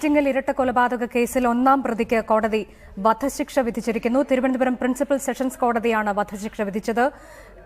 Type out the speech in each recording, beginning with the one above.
ആറ്റിങ്ങൽ ഇരട്ട കൊലപാതക കേസിൽ ഒന്നാം പ്രതിക്ക് കോടതി വധശിക്ഷ വിധിച്ചിരിക്കുന്നു. തിരുവനന്തപുരം പ്രിൻസിപ്പൽ സെഷൻസ് കോടതിയാണ് വധശിക്ഷ വിധിച്ചത്.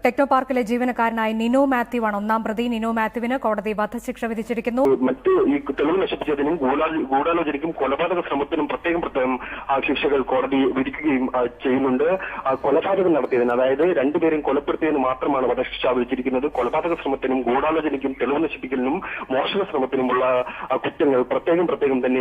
ടെക്നോ പാർക്കിലെ ജീവനക്കാരനായ നിനോ മാത്യു ആണ് ഒന്നാം പ്രതി. നിനോ മാത്യുവിന് കോടതി വധശിക്ഷ വിധിച്ചിരിക്കുന്നു. മറ്റ് ഈ തെളിവ് നശിപ്പിച്ചതിനും ഗൂഢാലോ- ഗൂഢാലോചനയ്ക്കും കൊലപാതക ശ്രമത്തിനും പ്രത്യേകം പ്രത്യേകം ശിക്ഷകൾ കോടതി വിധിക്കുകയും ചെയ്യുന്നുണ്ട്. കൊലപാതകം നടത്തിയതിന് അതായത് രണ്ടുപേരും കൊലപ്പെടുത്തിയതിന് മാത്രമാണ് വധശിക്ഷ വിധിച്ചിരിക്കുന്നത്. കൊലപാതക ശ്രമത്തിനും ഗൂഢാലോചനയ്ക്കും തെളിവ് നശിപ്പിക്കലിനും മോഷണ ശ്രമത്തിനുമുള്ള കുറ്റങ്ങൾ പ്രത്യേകം പ്രത്യേകം തന്നെ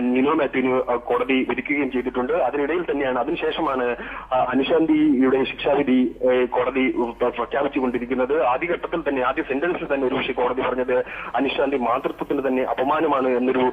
നിനോ മാത്യുവിന് കോടതി വിധിക്കുകയും ചെയ്തിട്ടുണ്ട്. അതിനിടയിൽ തന്നെയാണ് അതിനുശേഷമാണ് അനുശാന്തിയുടെ ശിക്ഷാവിധി കോടതി പ്രഖ്യാപിച്ചുകൊണ്ടിരിക്കുന്നത്. ആദ്യഘട്ടത്തിൽ തന്നെ ആദ്യ സെന്റൻസിൽ തന്നെ ഒരു പക്ഷേ കോടതി പറഞ്ഞത് അനിഷാന്റെ മാതൃത്വത്തിന് തന്നെ അപമാനമാണ് എന്നൊരു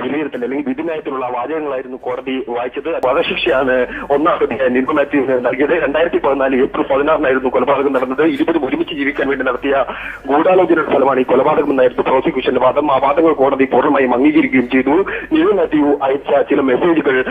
വിലയിരുത്തൽ അല്ലെങ്കിൽ വിധിന്യായത്തിലുള്ള വാചകങ്ങളായിരുന്നു കോടതി വായിച്ചത്. വധശിക്ഷയാണ് ഒന്നാം പ്രതി നിർമ്മ മാത്യുവിന് നൽകിയത്. രണ്ടായിരത്തി പതിനാല് ഏപ്രിൽ പതിനാറിനായിരുന്നു കൊലപാതകം നടന്നത്. ഇരുവരും ഒരുമിച്ച് ജീവിക്കാൻ വേണ്ടി നടത്തിയ ഗൂഢാലോചനയുടെ ഫലമാണ് ഈ കൊലപാതകം എന്നായിരുന്നു പ്രോസിക്യൂഷന്റെ വാദം. ആ വാദങ്ങൾ കോടതി പൂർണമായും അംഗീകരിക്കുകയും ചെയ്തു. നിർമ്മ മാത്യു അയച്ച ചില മെസ്സേജുകൾ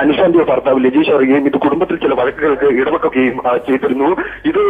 അനിഷാന്റെ ഭർത്താവ് ലജീഷ് അറിയുകയും ഇത് കുടുംബത്തിൽ ചില വഴക്കുകൾക്ക് ഇടവെക്കുകയും ചെയ്തിരുന്നു. ഇത്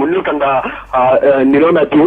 മുന്നിൽ കണ്ട നിലോ മാത്യു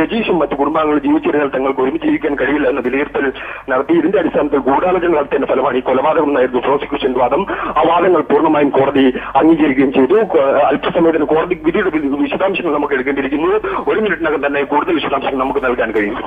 ലജീഷും മറ്റു കുടുംബാംഗങ്ങളും ജീവിച്ചിരുന്നാൽ തങ്ങൾക്ക് ഒരുമിച്ച് ജീവിക്കാൻ കഴിയില്ല എന്ന വിലയിരുത്തൽ നടത്തി. ഇതിന്റെ അടിസ്ഥാനത്തിൽ ഗൂഢാലോചന നടത്തിയതിന്റെ ഫലമാണ് ഈ കൊലപാതകം എന്നായിരുന്നു പ്രോസിക്യൂഷൻ വാദം. ആ വാദങ്ങൾ പൂർണമായും കോടതി അംഗീകരിക്കുകയും ചെയ്തു. അല്പസമയത്തിന് കോടതി വിധിയുടെ വിശദാംശങ്ങൾ നമുക്ക് എടുക്കേണ്ടിയിരിക്കുന്നു. ഒരു മിനിറ്റിനകം തന്നെ കൂടുതൽ വിശദാംശങ്ങൾ നമുക്ക് നൽകാൻ കഴിയും.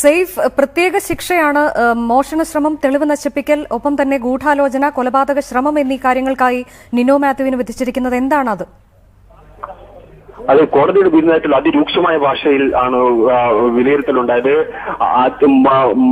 സേഫ് പ്രത്യേക ശിക്ഷയാണ് മോഷണ ശ്രമം തെളിവ് നശിപ്പിക്കൽ ഒപ്പം തന്നെ ഗൂഢാലോചന കൊലപാതക ശ്രമം എന്നീ കാര്യങ്ങൾക്കായി നിനോ മാത്യുവിന് വിധിച്ചിരിക്കുന്നത്. എന്താണത്? അത് കോടതിയുടെ വിരുദ്ധത്തിൽ അതിരൂക്ഷമായ ഭാഷയിൽ ആണ് വിലയിരുത്തലുണ്ടായത്.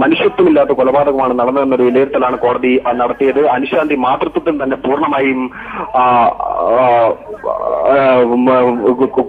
മനുഷ്യത്വമില്ലാത്ത കൊലപാതകമാണ് നടന്നതെന്നൊരു വിലയിരുത്തലാണ് കോടതി നടത്തിയത്. അനുശാന്തി മാതൃത്വത്തിൽ തന്നെ പൂർണമായും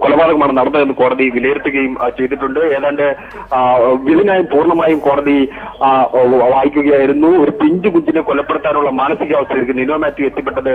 കൊലപാതകമാണ് നടന്നതെന്ന് കോടതി വിലയിരുത്തുകയും ചെയ്തിട്ടുണ്ട്. ഏതാണ്ട് വിധിനായും പൂർണമായും കോടതി വായിക്കുകയായിരുന്നു. ഒരു പിഞ്ചു കുഞ്ഞിനെ കൊലപ്പെടുത്താനുള്ള മാനസികാവസ്ഥയിലേക്ക് നിനോ മാത്യു എത്തിപ്പെട്ടത്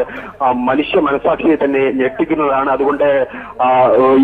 മനുഷ്യ മനസാക്ഷിയെ തന്നെ ഞെട്ടിക്കുന്നതാണ്. അതുകൊണ്ട്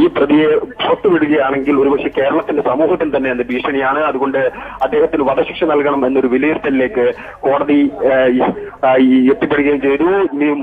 ഈ പ്രതിയെ പുറത്തുവിടുകയാണെങ്കിൽ ഒരുപക്ഷെ കേരളത്തിന്റെ സമൂഹത്തിൽ തന്നെ അത് ഭീഷണിയാണ്? അതുകൊണ്ട് അദ്ദേഹത്തിന് വധശിക്ഷ നൽകണം എന്നൊരു വിലയിരുത്തലിലേക്ക് കോടതി എത്തിപ്പെടുകയും ചെയ്തു.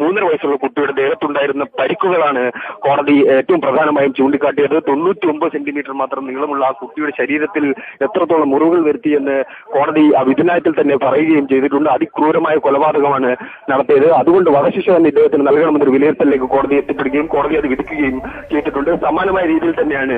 മൂന്നര വയസ്സുള്ള കുട്ടിയുടെ ദേഹത്തുണ്ടായിരുന്ന പരിക്കുകളാണ് കോടതി ഏറ്റവും പ്രധാനമായും ചൂണ്ടിക്കാട്ടിയത്. തൊണ്ണൂറ്റി ഒമ്പത് സെന്റിമീറ്റർ മാത്രം നീളമുള്ള ആ കുട്ടിയുടെ ശരീരത്തിൽ എത്രത്തോളം മുറിവുകൾ വരുത്തിയെന്ന് കോടതി ആ വിധിനായത്തിൽ തന്നെ പറയുകയും ചെയ്തിട്ടുണ്ട്. അതിക്രൂരമായ കൊലപാതകമാണ് നടത്തിയത്. അതുകൊണ്ട് വധശിക്ഷ തന്നെ ഇദ്ദേഹത്തിന് നൽകണമെന്നൊരു വിലയിരുത്തലിലേക്ക് കോടതി എത്തിപ്പെടുകയും കോടതി അത് വിധിക്കുകയും ചെയ്തിട്ടുണ്ട്. സമാനമായ രീതിയിൽ തന്നെയാണ്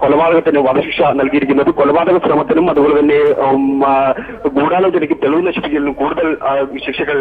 കൊലപാതകത്തിന് വധശിക്ഷ നൽകിയിരിക്കുന്നത് കൊലപാതക ശ്രമത്തിനും അതുപോലെ തന്നെ ഗൂഢാലോചനയ്ക്ക് തെളിവ് നശിപ്പിക്കലിനും കൂടുതൽ ശിക്ഷകൾ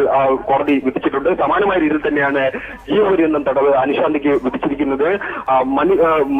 കോടതി വിധിച്ചിട്ടുണ്ട്. സമാനമായ രീതിയിൽ തന്നെയാണ് ജീവപര്യന്തം തടവ് അനുശാന്തിക്ക് വിധിച്ചിരിക്കുന്നത്.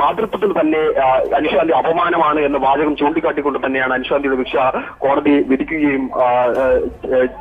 മാതൃത്വത്തിൽ തന്നെ അനുശാന്തി അപമാനമാണ് എന്ന വാചകം ചൂണ്ടിക്കാട്ടിക്കൊണ്ട് തന്നെയാണ് അനുശാന്തിയുടെ ശിക്ഷ കോടതി വിധിക്കുകയും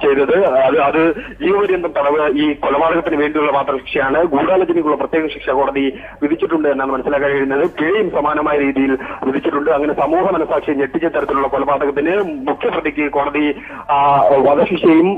ചെയ്തത്. അത് അത് ജീവപര്യന്തം തടവ് ഈ കൊലപാതകത്തിന് വേണ്ടിയുള്ള മാത്രം ശിക്ഷയാണ്. ഗൂഢാലോചനയ്ക്കുള്ള പ്രത്യേക ശിക്ഷ കോടതി വിധിച്ചിട്ടുണ്ട് എന്നാണ് മനസ്സിലാക്കാൻ കഴിയുന്നത് പിഴയും സമാനമായ രീതിയിൽ വിധിച്ചിട്ടുണ്ട്. അങ്ങനെ സമൂഹ മനസാക്ഷി ഞെട്ടിച്ച തരത്തിലുള്ള കൊലപാതകത്തിന് മുഖ്യപ്രതിക്ക് കോടതി വധശിക്ഷയും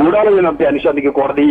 ഗൂഢാലോചന നടത്തിയ അനുശാന്തിക്ക് കോടതി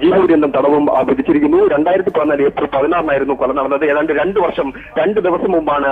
ജീവപര്യന്തം തടവും വിധിച്ചിരിക്കുന്നു. രണ്ടായിരത്തി പതിനാല് ഏപ്രിൽ പതിനാറിനായിരുന്നു കൊല നടന്നത്. ഏതാണ്ട് രണ്ട് വർഷം രണ്ട് ദിവസം മുമ്പാണ്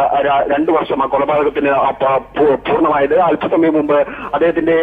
രണ്ട് വർഷം ആ കൊലപാതകത്തിന് പൂർണമായത്. അല്പസമയം മുമ്പ് അദ്ദേഹത്തിന്റെ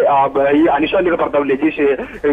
ഈ അനുശാന്തിയുടെ ഭർത്താവ് ലജീഷ്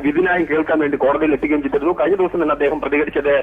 വിധിനായം കേൾക്കാൻ വേണ്ടി കോടതിയിൽ എത്തുകയും ചെയ്തിരുന്നു. കഴിഞ്ഞ ദിവസം തന്നെ അദ്ദേഹം പ്രതികരിച്ചത്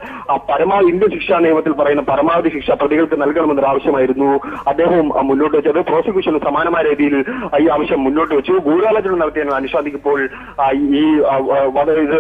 പരമാവധി ഇന്ത്യൻ ശിക്ഷാ നിയമത്തിൽ പറയുന്ന പരമാവധി ശിക്ഷ പ്രതികൾക്ക് നൽകണമെന്നൊരു ആവശ്യമായിരുന്നു. അദ്ദേഹം മുന്നോട്ട് വെച്ചത് പ്രോസിക്യൂഷന് സമാനമായ രീതിയിൽ ഈ ആവശ്യം മുന്നോട്ട് വെച്ചു. ഗൂഢാലോചന നടത്തിയ അനുശാന്തിക്ക് ഇപ്പോൾ ഈ ഇത്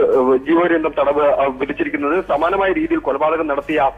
ജീവപര്യന്തം തടവ് ആ, വിധിച്ചിരിക്കുന്നത്. സമാനമായ രീതിയിൽ കൊലപാതകം നടത്തിയ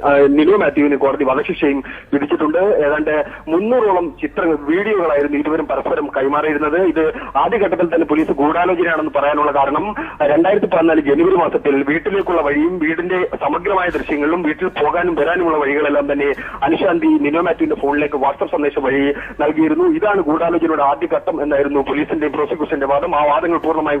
നിലു മാത്യുവിന് കോടതി വധശിക്ഷയും വിധിച്ചിട്ടുണ്ട്. ഏതാണ്ട് മുന്നൂറോളം ചിത്രങ്ങൾ വീഡിയോകളായിരുന്നു ഇരുവരും പരസ്പരം കൈമാറിയിരുന്നത്. ഇത് ആദ്യഘട്ടത്തിൽ തന്നെ പോലീസ് ഗൂഢാലോചനയാണെന്ന് പറയാനുള്ള കാരണം രണ്ടായിരത്തി പതിനാല് ജനുവരി മാസത്തിൽ വീട്ടിലേക്കുള്ള വഴിയും വീടിന്റെ സമഗ്രമായ ദൃശ്യങ്ങളിലും വീട്ടിൽ പോകാനും വരാനുമുള്ള വഴികളെല്ലാം തന്നെ അനുശാന്തി നിനോ മാത്യുവിന്റെ ഫോണിലേക്ക് വാട്സപ്പ് സന്ദേശം വഴി നൽകിയിരുന്നു. ഇതാണ് ഗൂഢാലോചനയുടെ ആദ്യഘട്ടം എന്നായിരുന്നു പോലീസിന്റെയും പ്രോസിക്യൂഷന്റെ വാദം. ആ വാദങ്ങൾ പൂർണമായും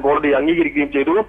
കോടതി അംഗീകരിക്കുകയും ചെയ്തു.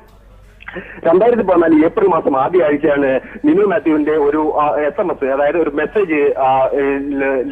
രണ്ടായിരത്തി പതിനാല് ഏപ്രിൽ മാസം ആദ്യ ആഴ്ചയാണ് നിനു മാത്യുവിന്റെ ഒരു എസ് എം എസ് അതായത് ഒരു മെസ്സേജ്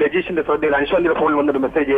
ലജീഷിന്റെ ശ്രദ്ധയിൽ അനുശാന്തിയുടെ ഫോണിൽ വന്നൊരു മെസ്സേജ്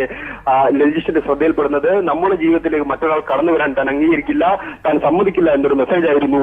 ലജീഷിന്റെ ശ്രദ്ധയിൽപ്പെടുന്നത് നമ്മുടെ ജീവിതത്തിലേക്ക് മറ്റൊരാൾ കടന്നു വരാൻ താൻ അംഗീകരിക്കില്ല താൻ സമ്മതിക്കില്ല എന്നൊരു മെസ്സേജ് ആയിരുന്നു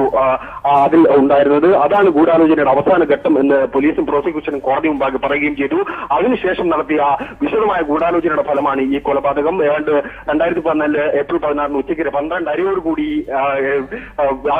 അതിൽ ഉണ്ടായിരുന്നത്. അതാണ് ഗൂഢാലോചനയുടെ അവസാന ഘട്ടം എന്ന് പോലീസും പ്രോസിക്യൂഷനും കോടതി മുമ്പാകെ പറയുകയും ചെയ്തു. അതിനുശേഷം നടത്തിയ വിശദമായ ഗൂഢാലോചനയുടെ ഫലമാണ് ഈ കൊലപാതകം. ഏതാണ്ട് രണ്ടായിരത്തി പതിനാല് ഏപ്രിൽ പതിനാറിന് ഉച്ചയ്ക്ക് പന്ത്രണ്ട് അരയോടുകൂടി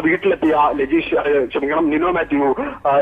വീട്ടിലെത്തിയ ലജീഷ് ക്ഷമിക്കണം നിനോ മാത്യു.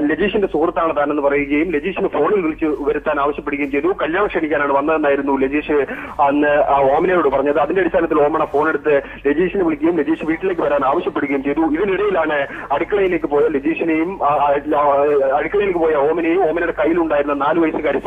ലജീഷിന്റെ സുഹൃത്താണ് താനെന്ന് പറയുകയും ലജീഷിന് ഫോണിൽ വിളിച്ച് വരുത്താൻ ആവശ്യപ്പെടുകയും ചെയ്തു. കല്യാണം ക്ഷണിക്കാനാണ് വന്നതെന്നായിരുന്നു ലജീഷ് അന്ന് ഓമനയോട് പറഞ്ഞത്. അതിന്റെ അടിസ്ഥാനത്തിൽ ഓമന ഫോൺ എടുത്ത് ലജീഷിനെ വിളിക്കുകയും ലജീഷ് വീട്ടിലേക്ക് വരാൻ ആവശ്യപ്പെടുകയും ചെയ്തു. ഇതിനിടയിലാണ് അടുക്കളയിലേക്ക് പോയ ലജീഷിനെയും അടുക്കളയിലേക്ക് പോയ ഓമനെയും ഓമനയുടെ കയ്യിലുണ്ടായിരുന്ന നാല് വയസ്സുകാരി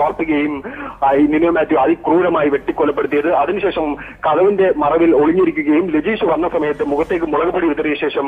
ഈ നിനോ മാത്യു അതിക്രൂരമായി വെട്ടിക്കൊലപ്പെടുത്തിയത്. അതിനുശേഷം കഥവിന്റെ മറവിൽ ഒളിഞ്ഞിരിക്കുകയും ലജീഷ് വന്ന സമയത്ത് മുഖത്തേക്ക് മുളക് പൊടി വിതറിയ ശേഷം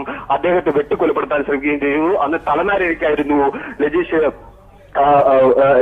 അദ്ദേഹത്തെ വെട്ടിക്കൊലപ്പെടുത്താൻ ശ്രമിക്കുകയും ചെയ്തു. അന്ന് തലനാരിഴയ്ക്കായിരുന്നു ആ,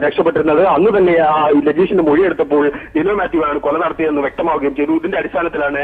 രക്ഷപ്പെട്ടിരുന്നത്. അന്ന് തന്നെ ആ ലജീഷിന്റെ മൊഴിയെടുത്തപ്പോൾ നിനോ മാത്യു ആണ് കൊല നടത്തിയതെന്ന് വ്യക്തമാവുകയും ചെയ്തു. ഇതിന്റെ അടിസ്ഥാനത്തിലാണ്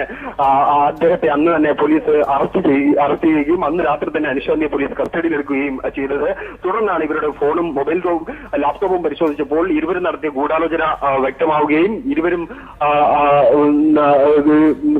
അദ്ദേഹത്തെ അന്ന് തന്നെ പോലീസ് അറസ്റ്റ് ചെയ്യുകയും അറസ്റ്റ് ചെയ്യുകയും അന്ന് രാത്രി തന്നെ അനുശോചനീയ പോലീസ് കസ്റ്റഡിയിലെടുക്കുകയും ചെയ്തത്. തുടർന്നാണ് ഇവരുടെ ഫോണും മൊബൈൽ ഫോണും ലാപ്ടോപ്പും പരിശോധിച്ചപ്പോൾ ഇരുവരും നടത്തിയ ഗൂഢാലോചന വ്യക്തമാവുകയും ഇരുവരും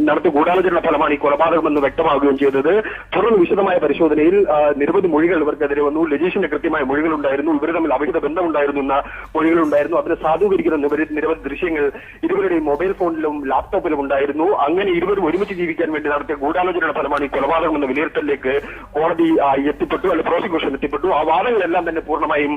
നടത്തിയ ഗൂഢാലോചന ഫലമാണ് ഈ കൊലപാതകമെന്ന് വ്യക്തമാവുകയും ചെയ്തത്. തുടർന്ന് വിശദമായ പരിശോധനയിൽ നിരവധി മൊഴികൾ ഇവർക്കെതിരെ വന്നു. ലജീഷിന്റെ കൃത്യമായ മൊഴികളുണ്ടായിരുന്നു. ഇവർ തമ്മിൽ അവിഹിത ബന്ധമുണ്ടായിരുന്നു എന്ന മൊഴികളുണ്ടായിരുന്നു. അതിനെ സാധൂകരിക്കുന്ന നിരവധി ദൃശ്യങ്ങൾ ഇരുവരുടെയും മൊബൈൽ ഫോണിലും ലാപ്ടോപ്പിലും ഉണ്ടായിരുന്നു. അങ്ങനെ ഇരുവരും ഒരുമിച്ച് ജീവിക്കാൻ വേണ്ടി നടത്തിയ ഗൂഢാലോചനയുടെ ഫലമാണ് ഈ കൊലപാതകം എന്ന വിലയിരുത്തലിലേക്ക് കോടതി എത്തിപ്പെട്ടു. അല്ലെങ്കിൽ പ്രോസിക്യൂഷൻ എത്തിപ്പെട്ടു. ആ വാദങ്ങളെല്ലാം തന്നെ പൂർണമായും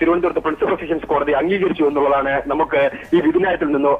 തിരുവനന്തപുരത്ത് പ്രിൻസിപ്പൽ സെഷൻസ് കോടതി അംഗീകരിച്ചു എന്നുള്ളതാണ് നമുക്ക് ഈ വിധിന്യായത്തിൽ നിന്ന്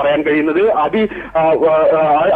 പറയാൻ കഴിയുന്നത്. അതി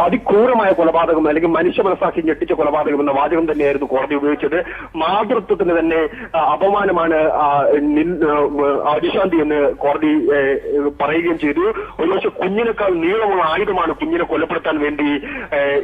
അതിക്രൂരമായ കൊലപാതകം അല്ലെങ്കിൽ മനുഷ്യ മനസാക്ഷി ഞെട്ടിച്ച കൊലപാതകം എന്ന വാചകം തന്നെയായിരുന്നു കോടതി ഉപയോഗിച്ചത്. മാതൃത്വത്തിന് തന്നെ അപമാനമാണ് അടിശാന്തി എന്ന് കോടതി പറയുകയും ചെയ്തു. ഒരുപക്ഷെ കുഞ്ഞിനേക്കാൾ നീളമുള്ള ആയുധമാണ് കുഞ്ഞിനെ കൊലപ്പെടുത്താൻ വേണ്ടി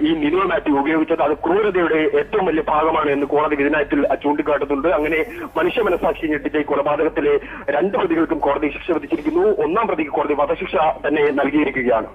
ഈ നിനോ മാത്യു ഉപയോഗിച്ചത്. അത് ക്രൂരതയുടെ ഏറ്റവും വലിയ ഭാഗമാണ് എന്ന് കോടതി വിധിനായത്തിൽ ചൂണ്ടിക്കാട്ടുന്നുണ്ട്. അങ്ങനെ മനുഷ്യ മനസാക്ഷി ഞെട്ടിച്ച കൊലപാതകത്തിലെ രണ്ട് പ്രതികൾക്കും കോടതി ശിക്ഷ വിധിച്ചിരിക്കുന്നു. ഒന്നാം പ്രതിക്ക് കോടതി വധശിക്ഷ തന്നെ നൽകിയിരിക്കുകയാണ്.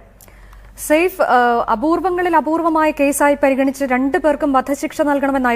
സേഫ് അപൂർവങ്ങളിൽ അപൂർവമായ കേസായി പരിഗണിച്ച് രണ്ടു പേർക്കും വധശിക്ഷ നൽകണമെന്നായി